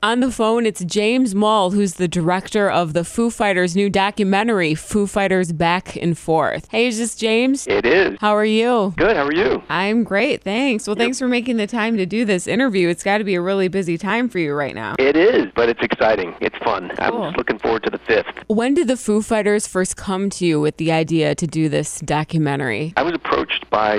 On the phone, it's James Moll, who's the director of the Foo Fighters' new documentary, Foo Fighters Back and Forth. Hey, is this James? It is. How are you? Good. How are you? I'm great, thanks. Well, thanks for making the time to do this interview. It's got to be a really busy time for you right now. It is, but it's exciting. It's fun. I'm just looking forward to the fifth. When did the Foo Fighters first come to you with the idea to do this documentary? I was approached by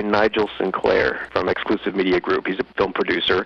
Nigel Sinclair from Exclusive Media Group. He's a film producer.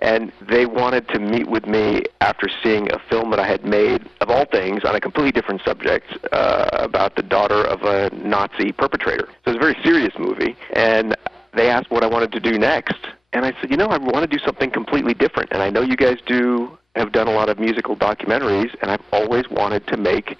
And they wanted to meet with me after seeing a film that I had made, of all things, on a completely different subject uh, about the daughter of a Nazi perpetrator. So it was a very serious movie. And they asked what I wanted to do next. And I said, you know, I want to do something completely different. And I know you guys do have done a lot of musical documentaries, and I've always wanted to make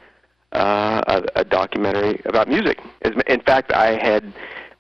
uh, a, a documentary about music. In fact, I had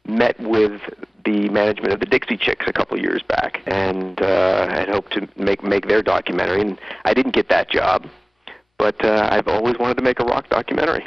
met with the management of the Dixie Chicks a couple years back, and uh, had hoped to make make their documentary. And I didn't get that job, but uh, I've always wanted to make a rock documentary.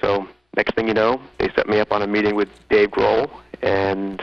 So next thing you know, they set me up on a meeting with Dave Grohl, and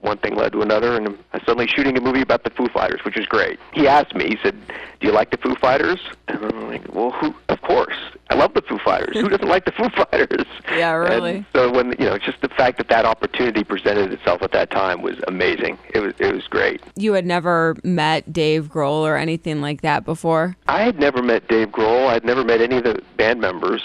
one thing led to another, and I'm suddenly shooting a movie about the Foo Fighters, which is great. He asked me, he said, "Do you like the Foo Fighters?" And I'm like, "Well, who? Of course, I love the Foo Fighters. who doesn't like the Foo Fighters?" Yeah, really. And so when you know, just the fact that that opportunity presented itself at that time was amazing. It was it was great. You had never met Dave Grohl or anything like that before? I had never met Dave Grohl. I'd never met any of the band members,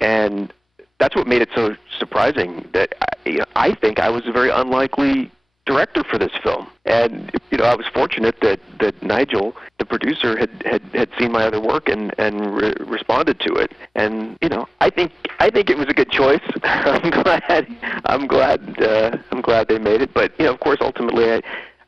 and that's what made it so surprising. That I, you know, I think I was a very unlikely director for this film, and you know, I was fortunate that that Nigel, the producer, had had, had seen my other work and and re- responded to it. And you know, I think I think it was a good choice. I'm glad I'm glad uh, I'm glad they made it. But you know, of course, ultimately, I.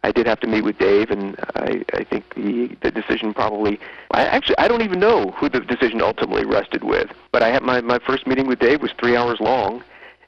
I did have to meet with Dave, and I, I think the the decision probably. I actually I don't even know who the decision ultimately rested with. But I had my my first meeting with Dave was three hours long,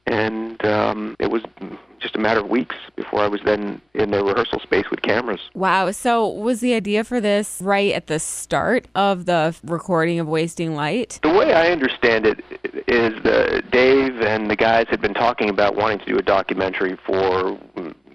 and um, it was just a matter of weeks before I was then in the rehearsal space with cameras. Wow. So, was the idea for this right at the start of the recording of Wasting Light? The way I understand it is that Dave and the guys had been talking about wanting to do a documentary for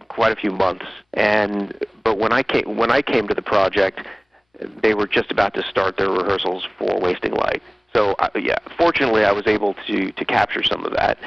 quite a few months, and but when I came when I came to the project, they were just about to start their rehearsals for Wasting Light. So uh, yeah, fortunately, I was able to to capture some of that,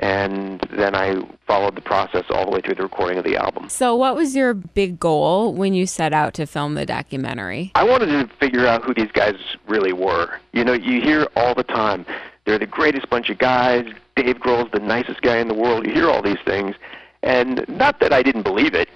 and then I followed the process all the way through the recording of the album. So, what was your big goal when you set out to film the documentary? I wanted to figure out who these guys really were. You know, you hear all the time, they're the greatest bunch of guys. Dave Grohl's the nicest guy in the world. You hear all these things, and not that I didn't believe it,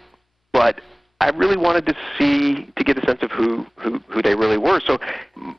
but I really wanted to see to get a sense of who who who they really were. So,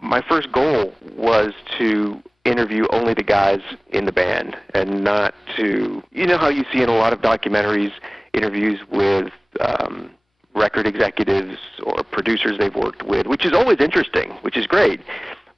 my first goal was to interview only the guys in the band and not to you know how you see in a lot of documentaries interviews with um, record executives or producers they've worked with, which is always interesting, which is great.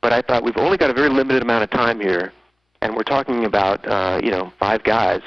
But I thought we've only got a very limited amount of time here, and we're talking about uh, you know five guys.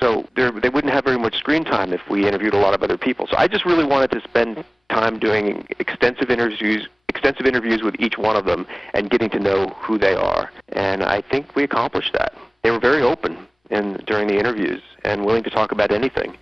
So they wouldn't have very much screen time if we interviewed a lot of other people. So I just really wanted to spend time doing extensive interviews, extensive interviews with each one of them, and getting to know who they are. And I think we accomplished that. They were very open in during the interviews and willing to talk about anything.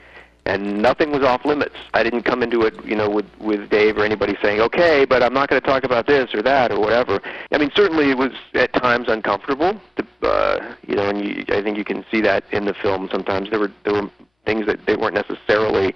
And nothing was off limits. I didn't come into it, you know, with with Dave or anybody saying, "Okay, but I'm not going to talk about this or that or whatever." I mean, certainly it was at times uncomfortable. To, uh, you know, and you, I think you can see that in the film. Sometimes there were there were things that they weren't necessarily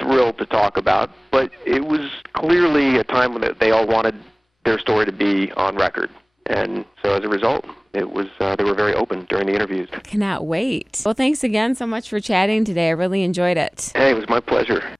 thrilled to talk about, but it was clearly a time when they all wanted their story to be on record. And so as a result, it was uh, they were very open during the interviews. Cannot wait. Well, thanks again so much for chatting today. I really enjoyed it. Hey, it was my pleasure.